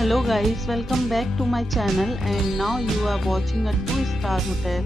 hello guys. Welcome back to my channel. And now you are watching a two star hotel.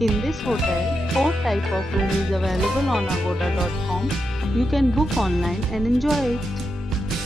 In this hotel four type of room is available on agoda.com you can book online and enjoy it.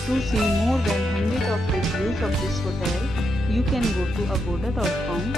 To see more than 100 of reviews of this hotel you can go to agoda.com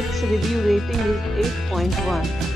its review rating is 8.1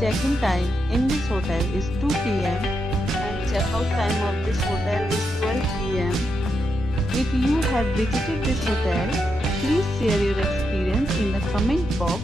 check-in time in this hotel is 2 pm and check-out time of this hotel is 12 pm if you have visited this hotel, please share your experience in the comment box.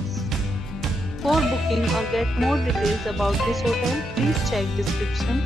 For booking or get more details about this hotel, please check description.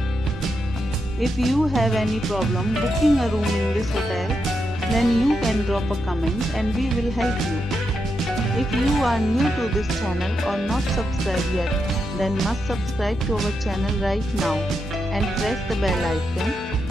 If you have any problem booking a room in this hotel, then you can drop a comment and we will help you. If you are new to this channel or not subscribed yet, then must subscribe to our channel right now and press the bell icon